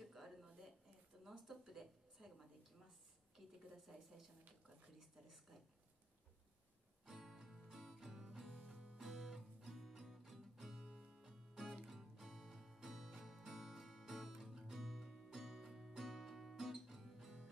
曲あるので、えーと、ノンストップで最後までいきます。聴いてください。最初の曲は「クリスタルスカイ」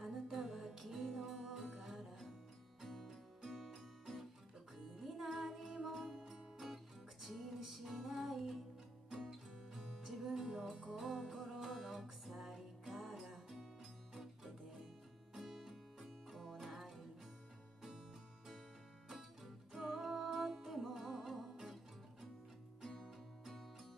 あなたは昨日か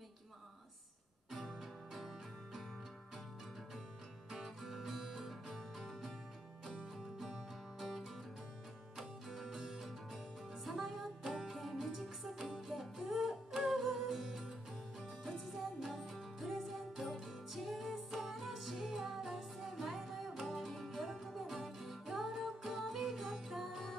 ekmek gibi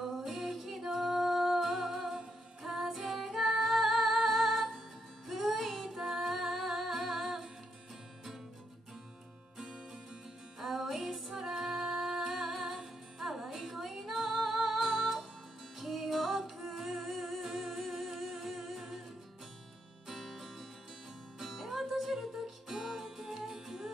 遅い日の